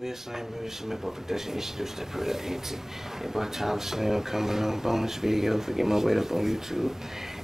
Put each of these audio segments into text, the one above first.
Real Slam, Real Slam, Production introduced the product AT. Your boy Tall Slim coming on bonus video for get my weight up on YouTube.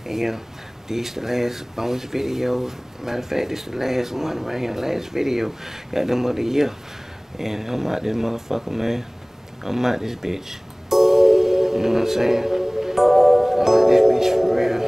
And yeah, these the last bonus videos. Matter of fact, this the last one right here, last video. Got them of the year. And I'm out this motherfucker, man. I'm out this bitch. You know what I'm saying? I'm out this bitch for real.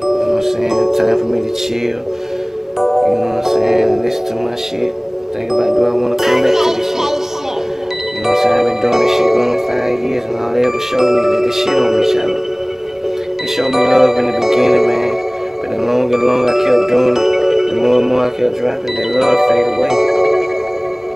You know what I'm saying? Time for me to chill. You know what I'm saying? Listen to my shit. Think about do I want to come back to this shit. You know what I'm saying? I've been doing this shit going five years and all they ever showed me that this shit on me, shout They showed me love in the beginning, man. But the longer and longer I kept doing it, the more and more I kept dropping, that love fade away.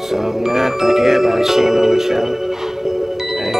So now I think everybody shitting on me, shout Hey,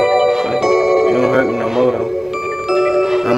fuck it. It don't hurt me no more though.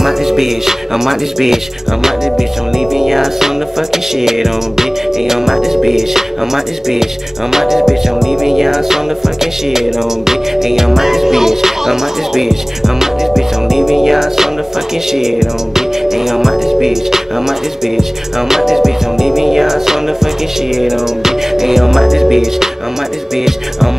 I'm out this bitch, I'm out this bitch, I'm out this bitch, I'm leaving y'all some the fucking shit on bitch. Hey, I'm out this bitch, I'm out this bitch, I'm out this bitch, I'm leaving y'all some the fucking shit on bitch. Hey, I'm out this bitch, I'm out this bitch, I'm out this bitch, I'm leaving y'all some the fucking shit on bitch. Hey, I'm out this bitch, I'm out this bitch, I'm out this bitch, I'm leaving y'all some the fucking shit on bitch. Hey, I'm out this bitch, I'm out this bitch, I'm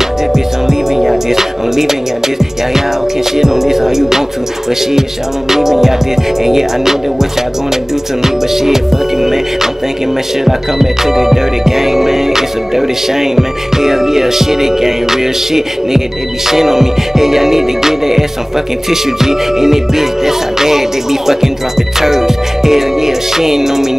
out this bitch, I'm leaving y'all this, I'm leaving y'all this. Y'all y'all can shit on this all you want to, but shit, y'all I'm leaving y'all this. And yeah, I know that what y'all gonna do to me, but shit, fuck it, man. I'm thinking, man, should I come back to the dirty game, man? It's a dirty shame, man. Hell yeah, shit, it game, real shit. Nigga, they be shitting on me. Hey, y'all need to get their ass some fucking tissue, G. And it bitch, that's how bad they be fucking dropping turds. Hell yeah, shitting on me,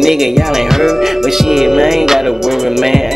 nigga, y'all ain't heard. But shit, man, I ain't gotta worry, man.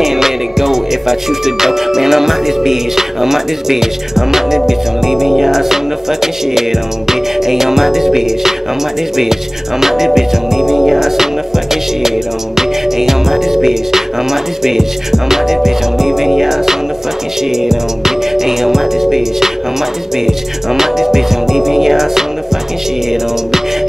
Can't let it go if I choose to go. Man, I'm out this bitch, I'm out this bitch, I'm out this bitch. I'm leaving y'all some the fucking shit on, bitch. Hey, I'm out this bitch, I'm out this bitch, I'm out this bitch. I'm leaving y'all some the fucking shit on, bitch. Hey, I'm out this bitch, I'm out this bitch, I'm out this bitch. I'm leaving y'all some the fucking shit on, bitch. Hey, I'm out this bitch, I'm out this bitch, I'm out this bitch. I'm leaving y'all some the fucking shit on, bitch.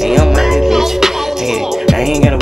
Hey, I'm out this bitch. Hey, I ain't gotta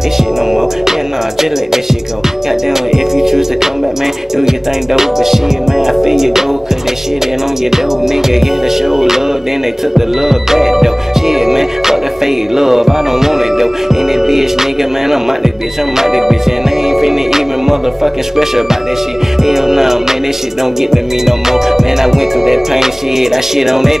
this shit no more. Yeah, nah, just let that shit go. Goddamn if you choose to come back, man, do your thing, though. But shit, man, I feel you go, cause that shit ain't on your dough. Nigga, here to show love, then they took the love back, though. Shit, man, fuck that fake love, I don't want it, though. That bitch, nigga, man, I'm out this bitch, I'm out this bitch. And I ain't finna even motherfucking scratch about that shit. Hell nah, man, that shit don't get to me no more. Man, I went through that pain shit, I shit on that,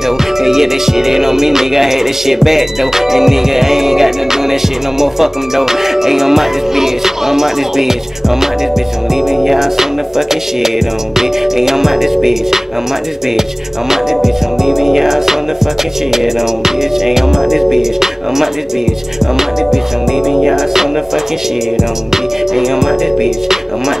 though. And yeah, that shit ain't on me, nigga, I had that shit back, though. And nigga, I ain't got to do that shit no more, fuck them, though. Hey, I'm out this bitch, I'm out this bitch, I'm out this bitch, I'm leaving y'all some the fucking shit on, bitch. Hey, I'm out this bitch, I'm out this bitch, I'm out this bitch, I'm leaving y'all some the fucking shit on, bitch. Hey, I'm out this bitch, I'm out this bitch, I'm out this bitch, I'm leaving y'all some the fucking shit on, bitch. Hey, I'm out this bitch, I'm out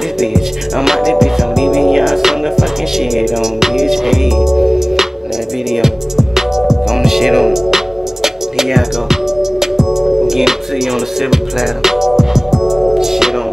this bitch, I'm out this bitch, shit on, bitch. Hey, that video, on the shit on. Here I go. Get it to you on the silver platter. Shit on.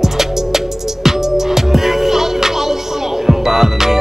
Don't bother me.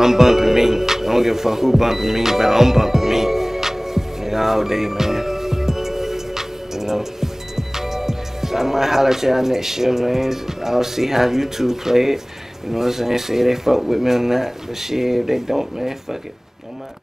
I'm bumping me. I don't give a fuck who bumping me, but I'm bumping me. Nigga, all day, man. You know. So I might holler at y'all next year, man. I'll see how YouTube play it. You know what I'm saying? Say they fuck with me or not. But shit, if they don't, man, fuck it. I'm out.